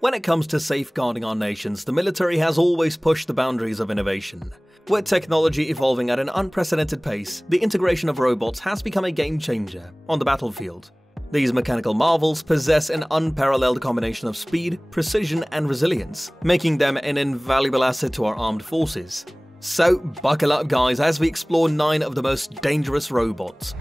When it comes to safeguarding our nations, the military has always pushed the boundaries of innovation. With technology evolving at an unprecedented pace, the integration of robots has become a game changer on the battlefield. These mechanical marvels possess an unparalleled combination of speed, precision, and resilience, making them an invaluable asset to our armed forces. So, buckle up guys as we explore 9 of the most dangerous robots.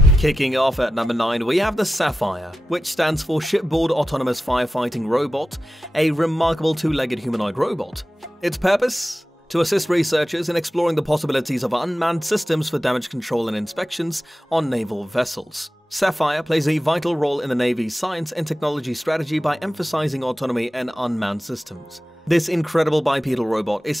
Kicking off at number 9, we have the SAFFiR, which stands for Shipboard Autonomous Firefighting Robot, a remarkable two-legged humanoid robot. Its purpose? To assist researchers in exploring the possibilities of unmanned systems for damage control and inspections on naval vessels. SAFFiR plays a vital role in the Navy's science and technology strategy by emphasizing autonomy and unmanned systems. This incredible bipedal robot is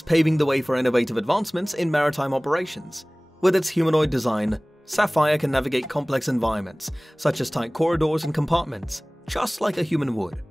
paving the way for innovative advancements in maritime operations. With its humanoid design, SAFFiR can navigate complex environments, such as tight corridors and compartments, just like a human would.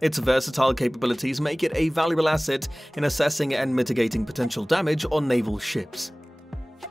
Its versatile capabilities make it a valuable asset in assessing and mitigating potential damage on naval ships.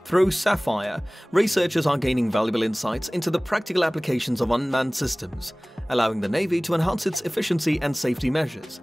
Through SAFFiR, researchers are gaining valuable insights into the practical applications of unmanned systems, allowing the Navy to enhance its efficiency and safety measures.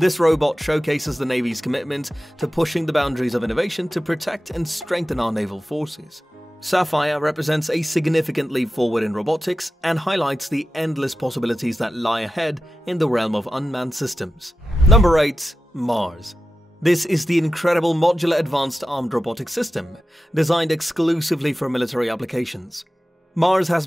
This robot showcases the Navy's commitment to pushing the boundaries of innovation to protect and strengthen our naval forces. SAFFiR represents a significant leap forward in robotics and highlights the endless possibilities that lie ahead in the realm of unmanned systems. Number 8. MAARS this is the incredible modular advanced armed robotic system, designed exclusively for military applications. MAARS has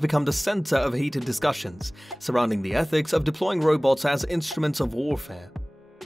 become the center of heated discussions surrounding the ethics of deploying robots as instruments of warfare.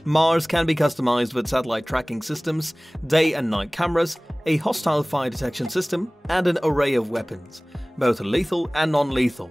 MAARS can be customized with satellite tracking systems, day and night cameras, a hostile fire detection system, and an array of weapons, both lethal and non-lethal,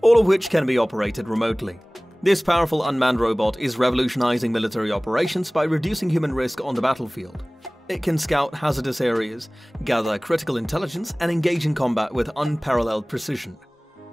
all of which can be operated remotely. This powerful unmanned robot is revolutionizing military operations by reducing human risk on the battlefield. It can scout hazardous areas, gather critical intelligence, and engage in combat with unparalleled precision.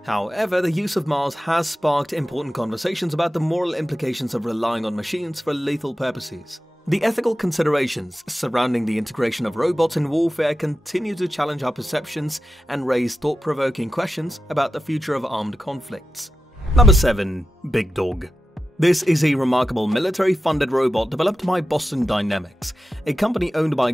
However, the use of MAARS has sparked important conversations about the moral implications of relying on machines for lethal purposes. The ethical considerations surrounding the integration of robots in warfare continue to challenge our perceptions and raise thought-provoking questions about the future of armed conflicts. Number 7. Big Dog this is a remarkable military-funded robot developed by Boston Dynamics, a company owned by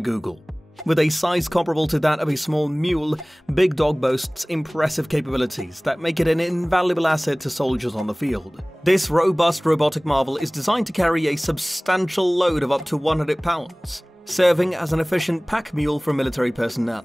Google. With a size comparable to that of a small mule, Big Dog boasts impressive capabilities that make it an invaluable asset to soldiers on the field. This robust robotic marvel is designed to carry a substantial load of up to 100 pounds, serving as an efficient pack mule for military personnel.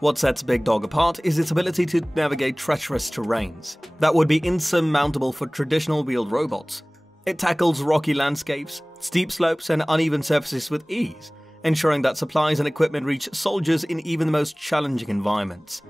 What sets Big Dog apart is its ability to navigate treacherous terrains that would be insurmountable for traditional wheeled robots. It tackles rocky landscapes, steep slopes, and uneven surfaces with ease, ensuring that supplies and equipment reach soldiers in even the most challenging environments.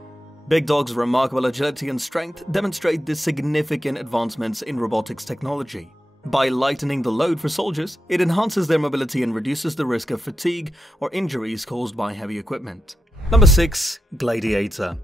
Big Dog's remarkable agility and strength demonstrate the significant advancements in robotics technology. By lightening the load for soldiers, it enhances their mobility and reduces the risk of fatigue or injuries caused by heavy equipment. Number 6. Gladiator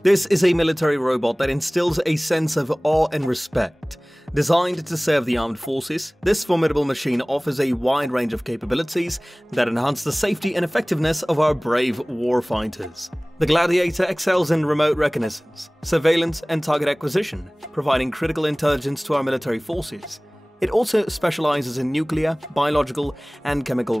This is a military robot that instills a sense of awe and respect. Designed to serve the armed forces, this formidable machine offers a wide range of capabilities that enhance the safety and effectiveness of our brave warfighters. The Gladiator excels in remote reconnaissance, surveillance, and target acquisition, providing critical intelligence to our military forces. It also specializes in nuclear, biological, and chemical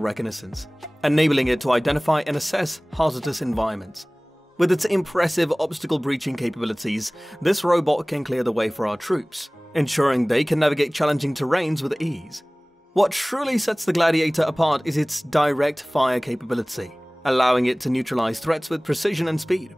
reconnaissance, enabling it to identify and assess hazardous environments. With its impressive obstacle breaching capabilities, this robot can clear the way for our troops, ensuring they can navigate challenging terrains with ease. What truly sets the Gladiator apart is its direct fire capability, allowing it to neutralize threats with precision and speed.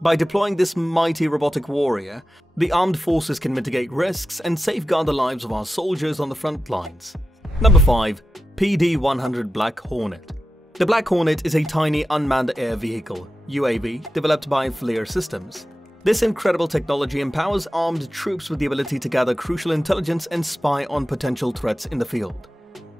By deploying this mighty robotic warrior, the armed forces can mitigate risks and safeguard the lives of our soldiers on the front lines. Number 5. PD-100 Black Hornet The Black Hornet is a tiny unmanned air vehicle, UAV, developed by FLIR Systems. This incredible technology empowers armed troops with the ability to gather crucial intelligence and spy on potential threats in the field.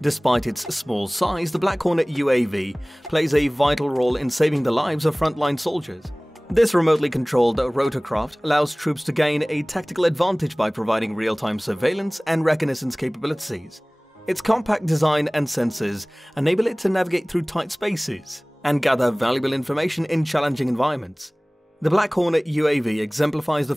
Despite its small size, the Black Hornet UAV plays a vital role in saving the lives of frontline soldiers. This remotely controlled rotorcraft allows troops to gain a tactical advantage by providing real-time surveillance and reconnaissance capabilities. Its compact design and sensors enable it to navigate through tight spaces and gather valuable information in challenging environments. The Black Hornet UAV exemplifies the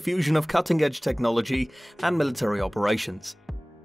fusion of cutting-edge technology and military operations.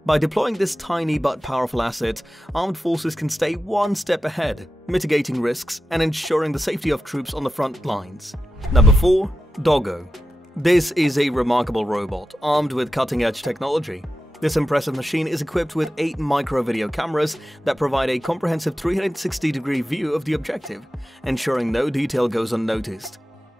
By deploying this tiny but powerful asset, armed forces can stay one step ahead, mitigating risks and ensuring the safety of troops on the front lines. Number 4. Dogo. This is a remarkable robot, armed with cutting-edge technology. This impressive machine is equipped with 8 micro-video cameras that provide a comprehensive 360-degree view of the objective, ensuring no detail goes unnoticed.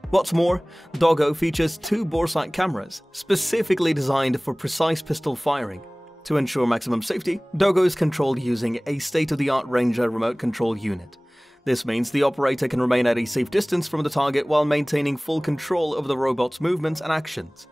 What's more, Dogo features two boresight cameras, specifically designed for precise pistol firing, to ensure maximum safety, Dogo is controlled using a state-of-the-art Ranger remote control unit. This means the operator can remain at a safe distance from the target while maintaining full control over the robot's movements and actions.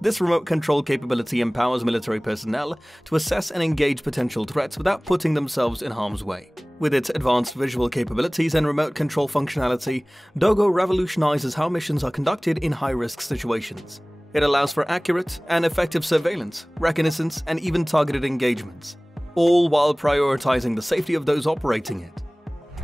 This remote control capability empowers military personnel to assess and engage potential threats without putting themselves in harm's way. With its advanced visual capabilities and remote control functionality, Dogo revolutionizes how missions are conducted in high-risk situations. It allows for accurate and effective surveillance, reconnaissance, and even targeted engagements, all while prioritizing the safety of those operating it.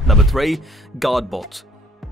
Number 3. GuardBot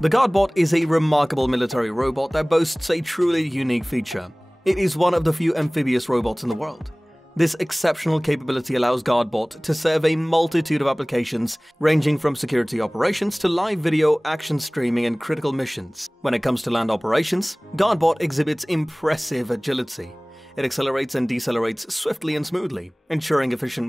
The GuardBot is a remarkable military robot that boasts a truly unique feature. It is one of the few amphibious robots in the world. This exceptional capability allows GuardBot to serve a multitude of applications, ranging from security operations to live video, action streaming, and critical missions. When it comes to land operations, GuardBot exhibits impressive agility. It accelerates and decelerates swiftly and smoothly, ensuring efficient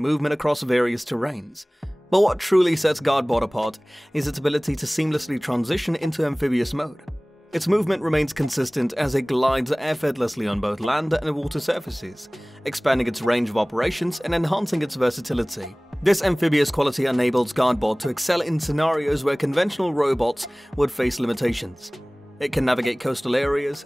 movement across various terrains. But what truly sets GuardBot apart is its ability to seamlessly transition into amphibious mode. Its movement remains consistent as it glides effortlessly on both land and water surfaces, expanding its range of operations and enhancing its versatility. This amphibious quality enables GuardBot to excel in scenarios where conventional robots would face limitations. It can navigate coastal areas,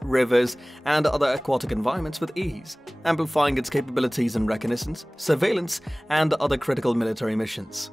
rivers, and other aquatic environments with ease, amplifying its capabilities in reconnaissance, surveillance, and other critical military missions.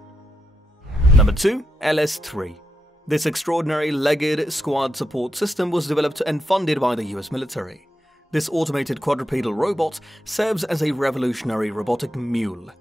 Number 2. LS-3 this extraordinary legged squad support system was developed and funded by the US military. This automated quadrupedal robot serves as a revolutionary robotic mule.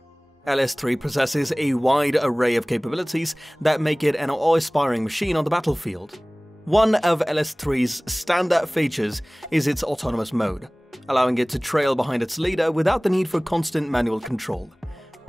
LS-3 possesses a wide array of capabilities that make it an awe-inspiring machine on the battlefield. One of LS-3's standout features is its autonomous mode, allowing it to trail behind its leader without the need for constant manual control.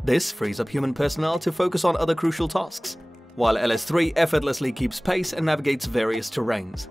This frees up human personnel to focus on other crucial tasks, while LS3 effortlessly keeps pace and navigates various terrains.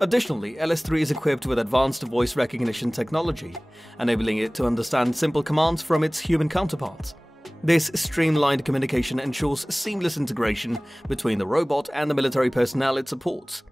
Additionally, LS3 is equipped with advanced voice recognition technology, enabling it to understand simple commands from its human counterparts. This streamlined communication ensures seamless integration between the robot and the military personnel it supports.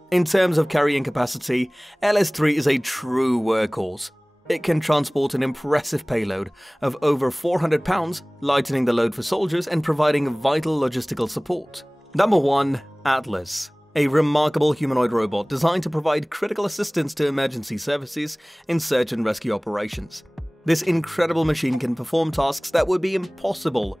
In terms of carrying capacity, LS3 is a true workhorse, it can transport an impressive payload of over 400 pounds, lightening the load for soldiers and providing vital logistical support. Number 1. Atlas a remarkable humanoid robot designed to provide critical assistance to emergency services in search and rescue operations. This incredible machine can perform tasks that would be impossible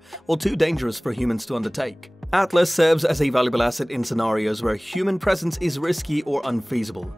or too dangerous for humans to undertake. Atlas serves as a valuable asset in scenarios where human presence is risky or unfeasible.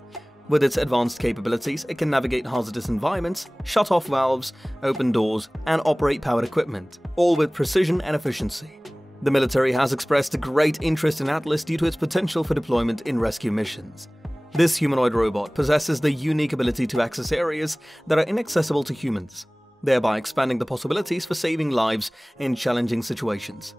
With its advanced capabilities, it can navigate hazardous environments, shut off valves, open doors, and operate powered equipment, all with precision and efficiency. The military has expressed a great interest in Atlas due to its potential for deployment in rescue missions. This humanoid robot possesses the unique ability to access areas that are inaccessible to humans, thereby expanding the possibilities for saving lives in challenging situations.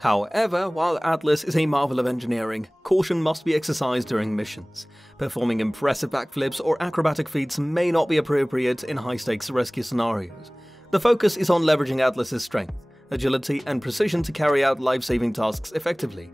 However, while Atlas is a marvel of engineering, caution must be exercised during missions. Performing impressive backflips or acrobatic feats may not be appropriate in high-stakes rescue scenarios. The focus is on leveraging Atlas's strength, agility, and precision to carry out life-saving tasks effectively.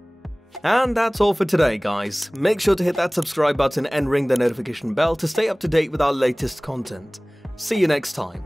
And that's all for today, guys. Make sure to hit that subscribe button and ring the notification bell to stay up to date with our latest content. See you next time.